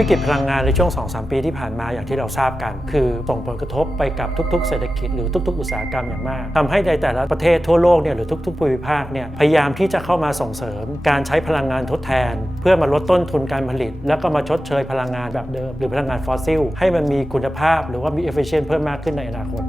วิกฤตพลังงานในช่วง 2-3 ปีที่ผ่านมาอย่างที่เราทราบกัน คือส่งผลกระทบไปกับทุก ๆ เศรษฐกิจหรือทุก ๆ อุตสาหกรรมอย่างมากทำให้ในแต่ละประเทศทั่วโลกเนี่ยหรือทุก ๆ ภูมิภาคเนี่ยพยายามที่จะเข้ามาส่งเสริม การใช้พลังงานทดแทน เพื่อมาลดต้นทุนการผลิต แล้วก็มาชดเชยพลังงานแบบเดิม หรือพลังงานฟอสซิลให้มันมีคุณภาพ หรือว่ามี efficient เพิ่มมากขึ้นในอนาคต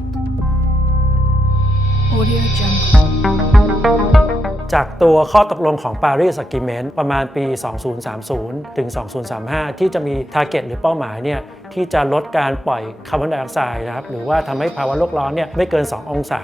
Audio Jungle. จากตัวข้อตกลงของ Paris Agreement ประมาณปี 2030 ถึง 2035 ที่จะมี target หรือเป้าหมายเนี่ยที่จะลดการปล่อยคาร์บอนไดออกไซด์นะครับหรือว่าทำให้ภาวะโลกร้อนเนี่ยไม่เกิน 2 องศา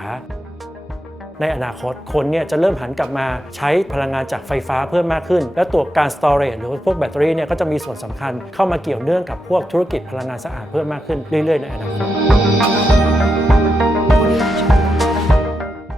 ในอนาคตคนเนี่ยจะเริ่มหันกลับมาใช้พลังงานจากไฟฟ้าเพิ่มมากขึ้น และตัวการ storage หรือพวกแบตเตอรี่เนี่ยก็จะมีส่วนสำคัญเข้ามาเกี่ยวเนื่องกับพวกธุรกิจพลังงานสะอาดเพิ่มมากขึ้นเรื่อยๆ ในอนาคต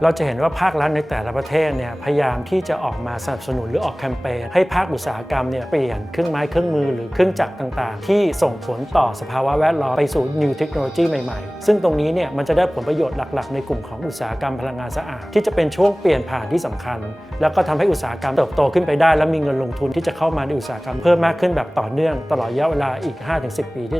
เราจะเห็นว่าภาครัฐในแต่ละประเทศเนี่ยพยายามที่จะออกมาสนับสนุนหรือออกแคมเปญให้ภาคอุตสาหกรรมเนี่ยเปลี่ยนเครื่องไม้เครื่องมือหรือเครื่องจักรต่างๆ ที่ส่งผลต่อสภาวะแวดล้อมไปสู่ new technology ใหม่ๆ ซึ่งตรงนี้เนี่ยมันจะได้ผลประโยชน์หลักๆ ในกลุ่มของอุตสาหกรรมพลังงานสะอาดที่จะเป็นช่วงเปลี่ยนผ่านที่สำคัญ แล้วก็ทำให้อุตสาหกรรมเติบโตขึ้นไปได้ และมีเงินลงทุนที่จะเข้ามาในอุตสาหกรรมเพิ่มมากขึ้นแบบต่อเนื่องตลอดระยะเวลาอีก 5-10 ปีที่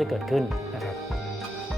จะเกิดขึ้นนะครับ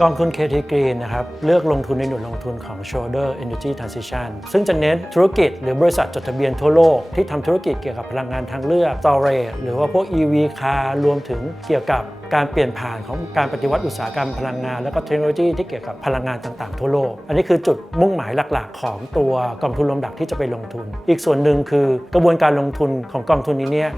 กองทุน KT Green นะครับเลือกลงทุนในหน่วยลงทุนของ Shoulder Energy Transition ซึ่งจะเน้นธุรกิจหรือบริษัทจดทะเบียนทั่วโลกที่ทำธุรกิจเกี่ยวกับพลังงานทางเลือก s t o r a g หรือว่าพวก EV car รวมถึงเกี่ยวกับ การเปลี่ยนผ่านของการปฏิวัติอุตสาหกรรมพลังงาน และก็เทคโนโลยีที่เกี่ยวกับพลังงานต่างๆทั่วโลก อันนี้คือจุดมุ่งหมายหลักๆ ของตัวกองทุนรวมดักที่จะไปลงทุน อีกส่วนหนึ่งคือกระบวนการลงทุนของกองทุนนี้เนี่ย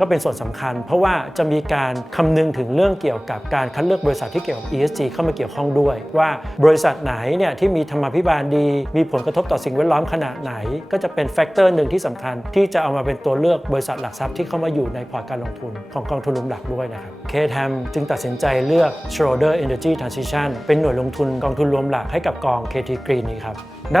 ก็เป็นส่วนสำคัญ เพราะว่าจะมีการคำนึงถึงเรื่องเกี่ยวกับการคัดเลือกบริษัทที่เกี่ยวกับ ESG เข้ามาเกี่ยวข้องด้วย ว่าบริษัทไหนเนี่ยที่มีธรรมาภิบาลดี มีผลกระทบต่อสิ่งแวดล้อมขนาดไหน ก็จะเป็นแฟกเตอร์หนึ่งที่สำคัญ ที่จะเอามาเป็นตัวเลือกบริษัทหลักทรัพย์ที่เข้ามาอยู่ในพอร์ตการลงทุนของกองทุนรวมหลักด้วยนะครับ KTM จึงตัดสินใจเลือก Schroder Energy Transition เป็นหน่วยลงทุนกองทุนรวมหลักให้กับกอง KT Green นี้ครับนั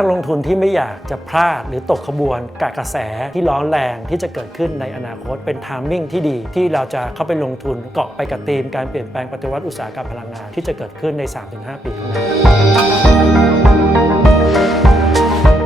กลงทุนที่ไม่อยากจะพลาดหรือตกขบวนกับกระแสที่ร้อนแรงที่จะเกิดขึ้นในอนาคตเป็นทามมิ่งที่ดี ที่เราจะเข้าไปลงทุนเกาะไปกับธีมการเปลี่ยนแปลงปฏิวัติอุตสาหกรรมพลังงานที่จะเกิดขึ้นใน 3-5 ปีข้างหน้า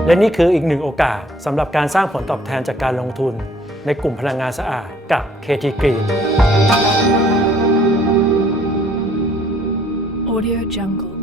และนี่คืออีกหนึ่งโอกาสสำหรับการสร้างผลตอบแทนจากการลงทุน ในกลุ่มพลังงานสะอาดกับ KT Green Audio Jungle.